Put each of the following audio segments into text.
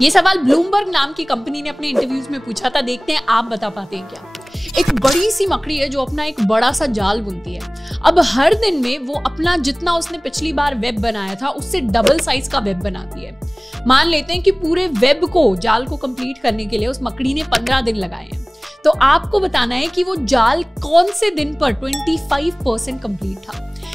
ये सवाल ब्लूमबर्ग नाम की कंपनी ने अपने इंटरव्यूज़ में पूछा था। देखते हैं आप बता पाते हैं क्या। एक बड़ी सी मकड़ी है जो अपना एक बड़ा सा जाल बुनती है। अब हर दिन में वो अपना जितना उसने पिछली बार वेब बनाया था, उससे डबल साइज़ का वेब बनाती है। मान लेते हैं कि पूरे वेब को, जाल को कंप्लीट करने के लिए उस मकड़ी ने पंद्रह दिन लगाए हैं। तो आपको बताना है कि वो जाल कौन से दिन पर 25 परसेंट कंप्लीट था।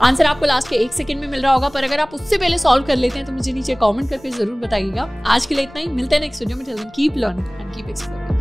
आंसर आपको लास्ट के एक सेकंड में मिल रहा होगा, पर अगर आप उससे पहले सॉल्व कर लेते हैं तो मुझे नीचे कमेंट करके ज़रूर बताइएगा। आज के लिए इतना ही, मिलते हैं नेक्स्ट वीडियो में keep learning and keep exploring